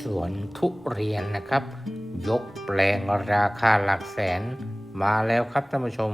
สวนทุเรียนนะครับ ยกแปลงราคาหลักแสนมาแล้วครับท่านผู้ชม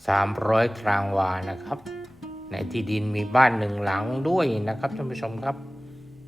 300 ตารางวานะครับ ในที่ดินมีบ้านหนึ่งหลังด้วยนะครับท่านผู้ชมครับ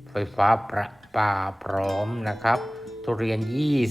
ไฟฟ้าประปาพร้อมนะครับ ทุเรียน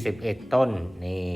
21 ต้นนี่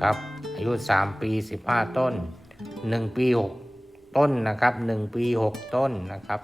ครับ อายุ 3 ปี 15 ต้น 1 ปี 6 ต้นนะครับ 1 ปี 6 ต้นนะครับ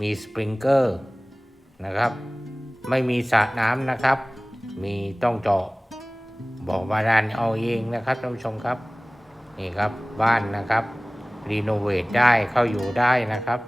มีสปริงเกอร์นะครับ ไม่มีสระน้ำนะครับ มีต้องเจาะบ่อบาดาลเอาเองนะครับท่านผู้ชมครับ นี่ครับบ้านนะครับรีโนเวทได้เข้าอยู่ได้นะครับ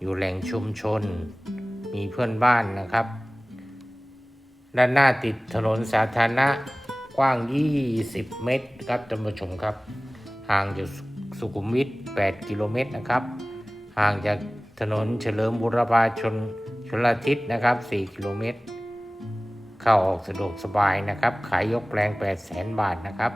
อยู่แหล่งชุมชน มีเพื่อนบ้านนะครับ ด้านหน้าติดถนนสาธารณะกว้าง 20 เมตรครับท่านผู้ชมครับ ห่างจากสุขุมวิท8กิโลเมตรนะครับ ห่างจากถนนเฉลิมบุรพาชน ชลทิศนะครับ 4 กิโลเมตร เข้าออกสะดวกสบายนะครับ ขายยกแปลง 8 0 0 0 0 0บาทนะครับ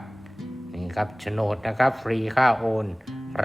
นี่ครับโฉนดนะครับ ฟรีค่าโอน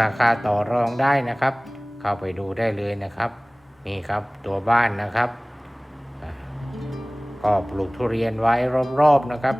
ราคาต่อรองได้นะครับ เข้าไปดูได้เลยนะครับ นี่ครับตัวบ้านนะครับ ก็ปลูกทุเรียนไว้รอบๆนะครับ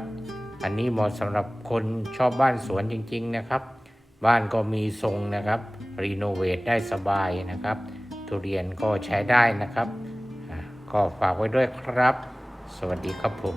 อันนี้เหมาะสำหรับคนชอบบ้านสวนจริง ๆนะครับ บ้านก็มีทรงนะครับรีโนเวทได้สบายนะครับ ทุเรียนก็ใช้ได้นะครับ ก็ฝากไว้ด้วยครับ สวัสดีครับผม